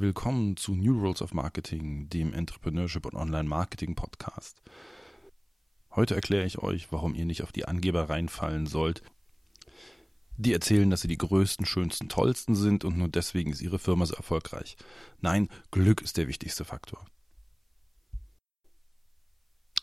Willkommen zu New Rules of Marketing, dem Entrepreneurship und Online Marketing Podcast. Heute erkläre ich euch, warum ihr nicht auf die Angeber reinfallen sollt, die erzählen, dass sie die größten, schönsten, tollsten sind und nur deswegen ist ihre Firma so erfolgreich. Nein, Glück ist der wichtigste Faktor.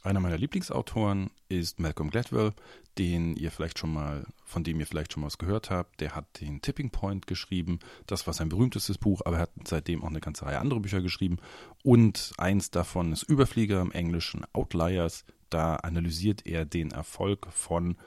Einer meiner Lieblingsautoren ist Malcolm Gladwell, den ihr vielleicht schon mal, von dem ihr vielleicht schon mal was gehört habt. Der hat den Tipping Point geschrieben. Das war sein berühmtestes Buch, aber er hat seitdem auch eine ganze Reihe andere Bücher geschrieben. Und eins davon ist Überflieger im Englischen, Outliers. Da analysiert er den Erfolg von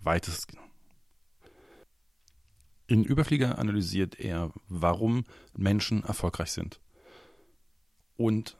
weitest. In Überflieger analysiert er, warum Menschen erfolgreich sind. Und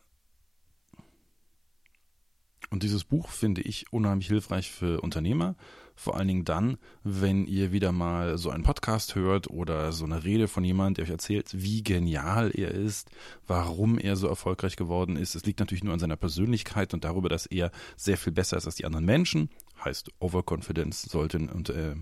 und dieses Buch finde ich unheimlich hilfreich für Unternehmer, vor allen Dingen dann, wenn ihr wieder mal so einen Podcast hört oder so eine Rede von jemandem, der euch erzählt, wie genial er ist, warum er so erfolgreich geworden ist. Es liegt natürlich nur an seiner Persönlichkeit und darüber, dass er sehr viel besser ist als die anderen Menschen. Heißt Overconfidence sollten und äh,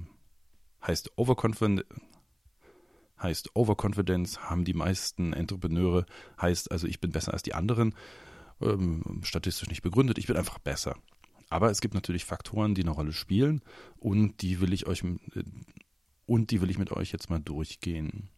heißt Overconfidence heißt Overconfidence haben die meisten Entrepreneure, heißt also ich bin besser als die anderen ähm, statistisch nicht begründet, ich bin einfach besser. Aber es gibt natürlich Faktoren, die eine Rolle spielen und die will ich euch äh, und die will ich mit euch jetzt mal durchgehen.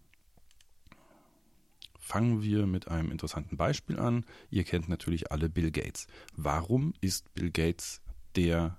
Fangen wir mit einem interessanten Beispiel an. Ihr kennt natürlich alle Bill Gates. Warum ist Bill Gates der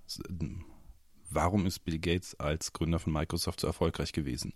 Warum ist Bill Gates als Gründer von Microsoft so erfolgreich gewesen?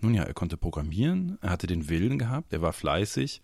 Nun ja, er konnte programmieren, er hatte den Willen gehabt, er war fleißig,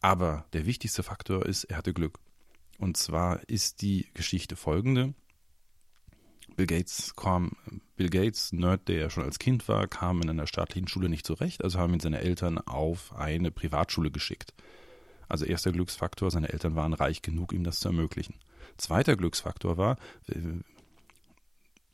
aber der wichtigste Faktor ist, er hatte Glück. Und zwar ist die Geschichte folgende. Bill Gates kam, Bill Gates, Nerd, der ja schon als Kind war, kam in einer staatlichen Schule nicht zurecht, also haben ihn seine Eltern auf eine Privatschule geschickt. Also erster Glücksfaktor, seine Eltern waren reich genug, ihm das zu ermöglichen. Zweiter Glücksfaktor war, äh,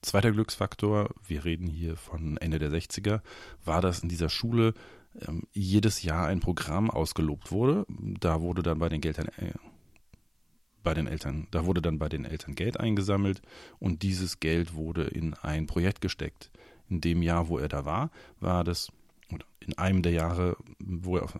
zweiter Glücksfaktor, wir reden hier von Ende der 60er, war, dass in dieser Schule ähm, jedes Jahr ein Programm ausgelobt wurde. Da wurde dann bei den Geldern äh, bei den Eltern, da wurde dann bei den Eltern Geld eingesammelt und dieses Geld wurde in ein Projekt gesteckt. In dem Jahr, wo er da war, war das in einem der Jahre, wo er auf,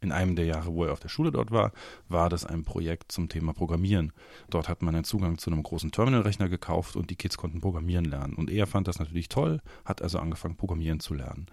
in einem der Jahre, wo er auf der Schule dort war, war das ein Projekt zum Thema Programmieren. Dort hat man einen Zugang zu einem großen Terminalrechner gekauft und die Kids konnten Programmieren lernen. Und er fand das natürlich toll, hat also angefangen, Programmieren zu lernen.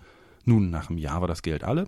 Nun, nach einem Jahr war das Geld alle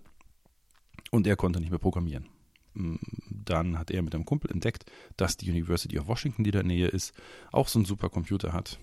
und er konnte nicht mehr programmieren. Mm, dann hat er mit einem Kumpel entdeckt, dass die University of Washington, die da in der Nähe ist, auch so einen Supercomputer hat.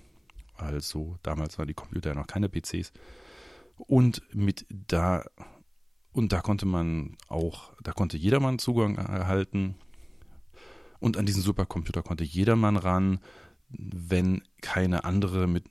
Also damals waren die Computer ja noch keine PCs. Und mit da und da konnte man auch, da konnte jedermann Zugang erhalten. Und an diesen Supercomputer konnte jedermann ran, wenn keine andere mit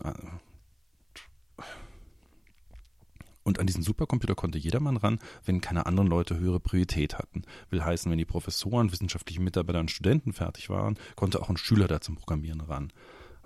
und an diesen Supercomputer konnte jedermann ran, wenn keine anderen Leute höhere Priorität hatten. Will heißen, wenn die Professoren, wissenschaftliche Mitarbeiter und Studenten fertig waren, konnte auch ein Schüler da zum Programmieren ran.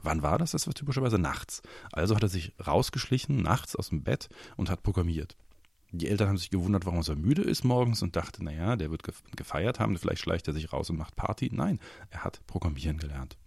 Wann war das? Das war typischerweise nachts. Also hat er sich rausgeschlichen, nachts aus dem Bett und hat programmiert. Die Eltern haben sich gewundert, warum er so müde ist morgens und dachte, naja, der wird gefeiert haben, vielleicht schleicht er sich raus und macht Party. Nein, er hat Programmieren gelernt.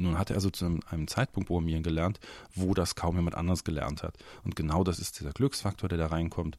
Nun hat er also zu einem Zeitpunkt programmieren gelernt, wo das kaum jemand anders gelernt hat. Und genau das ist dieser Glücksfaktor, der da reinkommt.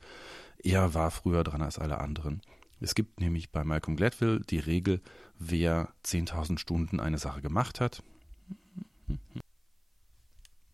Er war früher dran als alle anderen. Es gibt nämlich bei Malcolm Gladwell die Regel, wer 10.000 Stunden eine Sache gemacht hat,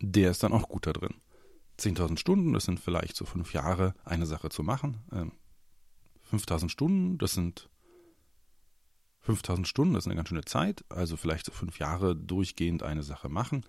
der ist dann auch gut da drin. 10.000 Stunden, das sind vielleicht so fünf Jahre, eine Sache zu machen. 5.000 ähm, Stunden, das sind 5000 Stunden, das ist eine ganz schöne Zeit, also vielleicht so fünf Jahre durchgehend eine Sache machen.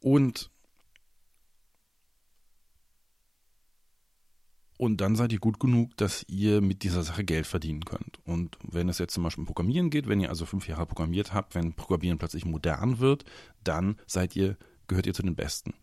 Und, und dann seid ihr gut genug, dass ihr mit dieser Sache Geld verdienen könnt. Und wenn es jetzt zum Beispiel um Programmieren geht, wenn ihr also fünf Jahre programmiert habt, wenn Programmieren plötzlich modern wird, dann seid ihr, gehört ihr zu den Besten.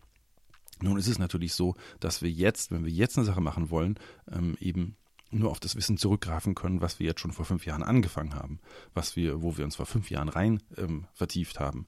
Nun ist es natürlich so, dass wir jetzt, wenn wir jetzt eine Sache machen wollen, ähm, eben nur auf das Wissen zurückgreifen können, was wir jetzt schon vor fünf Jahren angefangen haben, was wir, wo wir uns vor fünf Jahren rein ähm, vertieft haben.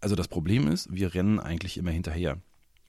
Also das Problem ist, wir rennen eigentlich immer hinterher.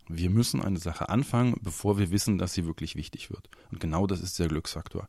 Wir müssen eine Sache anfangen, bevor wir wissen, dass sie wirklich wichtig wird. Und genau das ist der Glücksfaktor.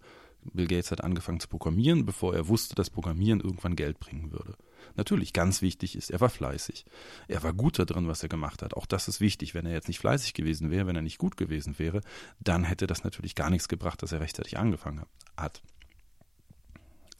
Bill Gates hat angefangen zu programmieren, bevor er wusste, dass Programmieren irgendwann Geld bringen würde. Natürlich, ganz wichtig ist, er war fleißig. Er war gut darin, was er gemacht hat. Auch das ist wichtig. Wenn er jetzt nicht fleißig gewesen wäre, wenn er nicht gut gewesen wäre, dann hätte das natürlich gar nichts gebracht, dass er rechtzeitig angefangen hat.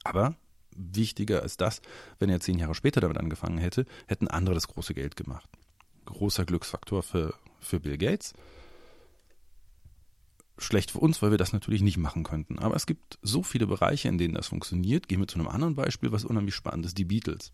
Aber wichtiger ist das, wenn er zehn Jahre später damit angefangen hätte, hätten andere das große Geld gemacht. Großer Glücksfaktor für, für Bill Gates schlecht für uns, weil wir das natürlich nicht machen könnten. Aber es gibt so viele Bereiche, in denen das funktioniert. Gehen wir zu einem anderen Beispiel, was unheimlich spannend ist, die Beatles.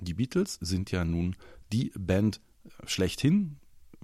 Die Beatles sind ja nun die Band schlechthin.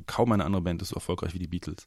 Kaum eine andere Band ist so erfolgreich wie die Beatles.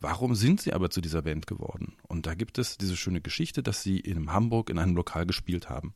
Warum sind sie aber zu dieser Band geworden? Und da gibt es diese schöne Geschichte, dass sie in Hamburg in einem Lokal gespielt haben.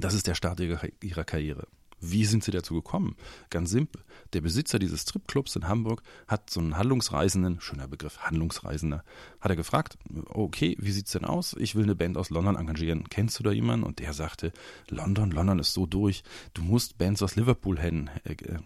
Das ist der Start ihrer Karriere. Wie sind sie dazu gekommen? Ganz simpel. Der Besitzer dieses Stripclubs in Hamburg hat so einen Handlungsreisenden, schöner Begriff, Handlungsreisender, hat er gefragt, okay, wie sieht's denn aus? Ich will eine Band aus London engagieren. Kennst du da jemanden? Und der sagte, London, London ist so durch. Du musst Bands aus Liverpool hin. Äh, äh,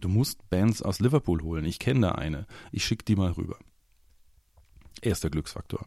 du musst Bands aus Liverpool holen. Ich kenne da eine. Ich schick die mal rüber. Erster Glücksfaktor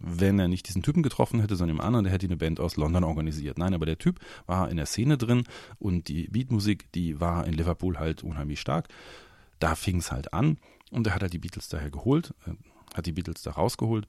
wenn er nicht diesen Typen getroffen hätte, sondern jemand anderen, der hätte eine Band aus London organisiert. Nein, aber der Typ war in der Szene drin und die Beatmusik, die war in Liverpool halt unheimlich stark. Da fing es halt an und er hat halt die Beatles daher geholt, äh, hat die Beatles da rausgeholt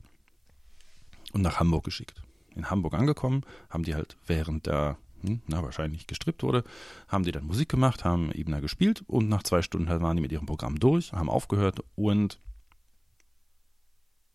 und nach Hamburg geschickt. In Hamburg angekommen, haben die halt während da, hm, na wahrscheinlich gestrippt wurde, haben die dann Musik gemacht, haben eben da gespielt und nach zwei Stunden halt waren die mit ihrem Programm durch, haben aufgehört und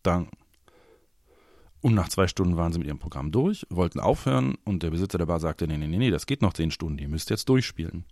dann und nach zwei Stunden waren sie mit ihrem Programm durch, wollten aufhören und der Besitzer der Bar sagte, nee, nee, nee, nee, das geht noch zehn Stunden, ihr müsst jetzt durchspielen.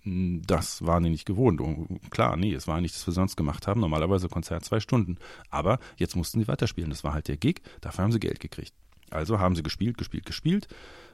Hm, das waren die nicht gewohnt. Und klar, nee, es war nicht, was wir sonst gemacht haben. Normalerweise Konzert zwei Stunden. Aber jetzt mussten sie weiterspielen. Das war halt der Gig, dafür haben sie Geld gekriegt. Also haben sie gespielt, gespielt, gespielt.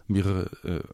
Mehrere, äh,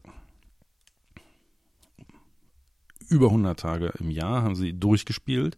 über 100 Tage im Jahr haben sie durchgespielt.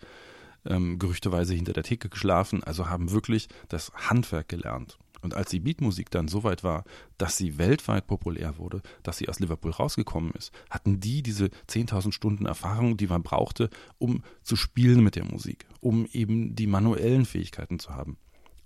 Ähm, gerüchteweise hinter der Theke geschlafen. Also haben wirklich das Handwerk gelernt. Und als die Beatmusik dann so weit war, dass sie weltweit populär wurde, dass sie aus Liverpool rausgekommen ist, hatten die diese 10.000 Stunden Erfahrung, die man brauchte, um zu spielen mit der Musik, um eben die manuellen Fähigkeiten zu haben.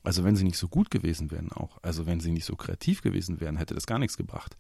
Also wenn sie nicht so gut gewesen wären auch, also wenn sie nicht so kreativ gewesen wären, hätte das gar nichts gebracht.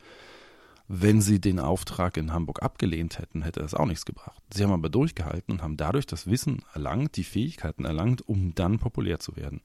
Wenn sie den Auftrag in Hamburg abgelehnt hätten, hätte das auch nichts gebracht. Sie haben aber durchgehalten und haben dadurch das Wissen erlangt, die Fähigkeiten erlangt, um dann populär zu werden.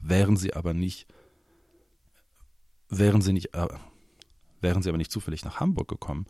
Wären sie aber nicht, wären sie nicht, äh, wären sie aber nicht zufällig nach Hamburg gekommen,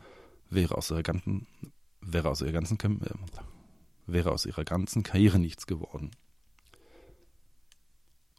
wäre aus ihrer ganzen, wäre aus ihrer ganzen, äh, wäre aus ihrer ganzen Karriere nichts geworden.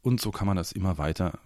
Und so kann man das immer weiter.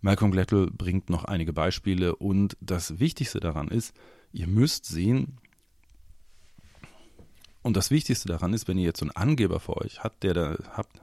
Malcolm Gladwell bringt noch einige Beispiele und das Wichtigste daran ist, ihr müsst sehen, und das Wichtigste daran ist, wenn ihr jetzt so einen Angeber vor euch habt, der da habt,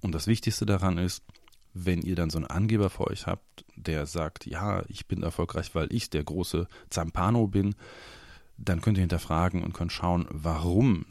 und das Wichtigste daran ist, wenn ihr dann so einen Angeber vor euch habt, der sagt, ja, ich bin erfolgreich, weil ich der große Zampano bin, dann könnt ihr hinterfragen und könnt schauen, warum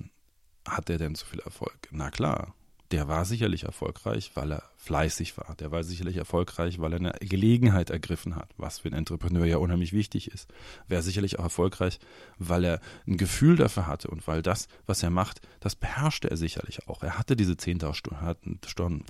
hat er denn so viel Erfolg? Na klar, der war sicherlich erfolgreich, weil er fleißig war. Der war sicherlich erfolgreich, weil er eine Gelegenheit ergriffen hat, was für einen Entrepreneur ja unheimlich wichtig ist. Wäre sicherlich auch erfolgreich, weil er ein Gefühl dafür hatte und weil das, was er macht, das beherrschte er sicherlich auch. Er hatte diese 10.000 Stunden.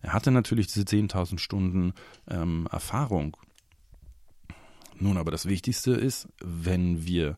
Er hatte natürlich diese 10.000 Stunden ähm, Erfahrung. Nun, aber das Wichtigste ist, wenn wir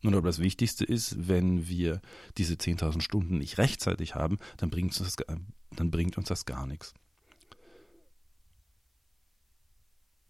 nun, aber das Wichtigste ist, wenn wir diese 10.000 Stunden nicht rechtzeitig haben, dann bringt, uns das, dann bringt uns das gar nichts.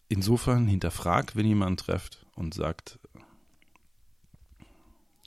Insofern hinterfragt, wenn jemand trefft und sagt,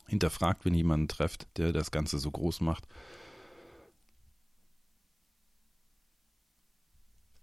hinterfragt, wenn jemanden trefft, der das Ganze so groß macht.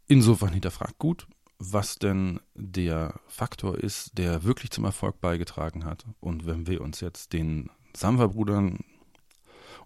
Insofern hinterfragt gut, was denn der Faktor ist, der wirklich zum Erfolg beigetragen hat. Und wenn wir uns jetzt den Samwa-Brudern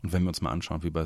und wenn wir uns mal anschauen, wie bei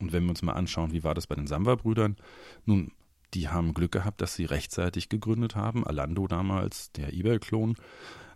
und wenn wir uns mal anschauen, wie war das bei den Samwa-Brüdern, nun, die haben Glück gehabt, dass sie rechtzeitig gegründet haben. Alando damals, der eBay-Klon.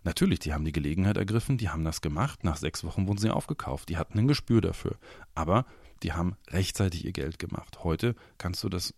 Natürlich, die haben die Gelegenheit ergriffen, die haben das gemacht. Nach sechs Wochen wurden sie aufgekauft. Die hatten ein Gespür dafür. Aber die haben rechtzeitig ihr Geld gemacht. Heute kannst du das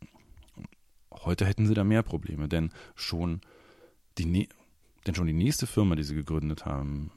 Heute hätten sie da mehr Probleme, denn schon die, denn schon die nächste Firma, die sie gegründet haben,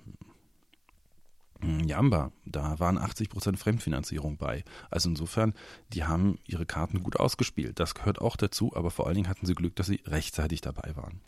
Jamba, da waren 80% Fremdfinanzierung bei. Also insofern, die haben ihre Karten gut ausgespielt. Das gehört auch dazu, aber vor allen Dingen hatten sie Glück, dass sie rechtzeitig dabei waren.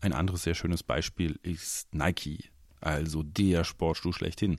Ein anderes sehr schönes Beispiel ist Nike, also der Sportschuh schlechthin.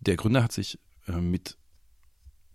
Der Gründer hat sich mit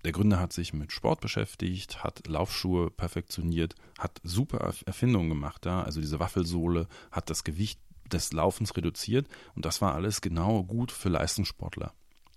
der Gründer hat sich mit Sport beschäftigt, hat Laufschuhe perfektioniert, hat super Erfindungen gemacht da, also diese Waffelsohle, hat das Gewicht des Laufens reduziert und das war alles genau gut für Leistungssportler.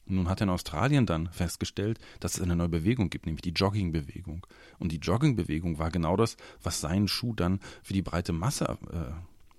Nun hat er in Australien dann festgestellt, dass es eine neue Bewegung gibt, nämlich die Joggingbewegung. Und die Joggingbewegung war genau das, was seinen Schuh dann für die breite Masse, äh,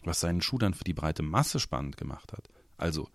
was seinen Schuh dann für die breite Masse spannend gemacht hat. Also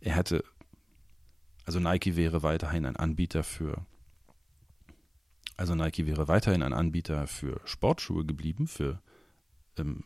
er hätte, also Nike wäre weiterhin ein Anbieter für also Nike wäre weiterhin ein Anbieter für Sportschuhe geblieben, für, ähm,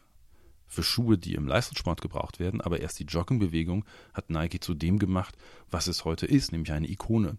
für Schuhe, die im Leistungssport gebraucht werden, aber erst die Joggingbewegung hat Nike zu dem gemacht, was es heute ist, nämlich eine Ikone.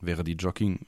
Wäre die Jogging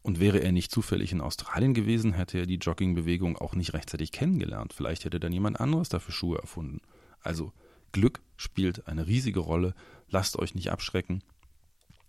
und wäre er nicht zufällig in Australien gewesen, hätte er die Joggingbewegung auch nicht rechtzeitig kennengelernt. Vielleicht hätte dann jemand anderes dafür Schuhe erfunden. Also Glück spielt eine riesige Rolle. Lasst euch nicht abschrecken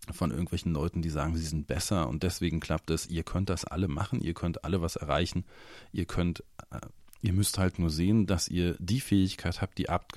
von irgendwelchen Leuten, die sagen, sie sind besser und deswegen klappt es. Ihr könnt das alle machen, ihr könnt alle was erreichen. Ihr könnt, äh, ihr müsst halt nur sehen, dass ihr die Fähigkeit habt, die ab,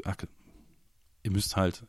ihr müsst halt,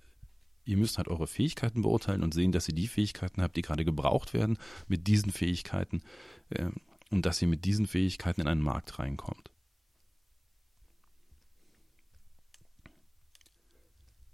ihr müsst halt eure Fähigkeiten beurteilen und sehen, dass ihr die Fähigkeiten habt, die gerade gebraucht werden, mit diesen Fähigkeiten äh, und dass ihr mit diesen Fähigkeiten in einen Markt reinkommt.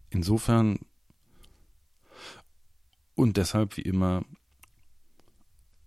Insofern und deshalb wie immer,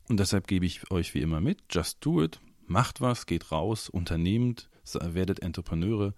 und deshalb gebe ich euch wie immer mit, just do it, macht was, geht raus, unternehmt, werdet Entrepreneure.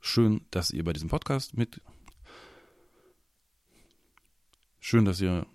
Schön, dass ihr bei diesem Podcast mit. Schön, dass ihr.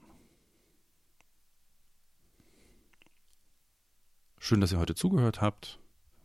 Schön, dass ihr heute zugehört habt.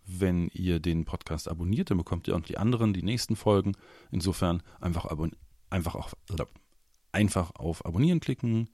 Wenn ihr den Podcast abonniert, dann bekommt ihr auch die anderen, die nächsten Folgen. Insofern einfach, abon einfach auch einfach auf Abonnieren klicken.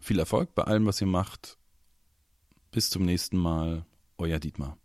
Viel Erfolg bei allem, was ihr macht. Bis zum nächsten Mal, euer Dietmar.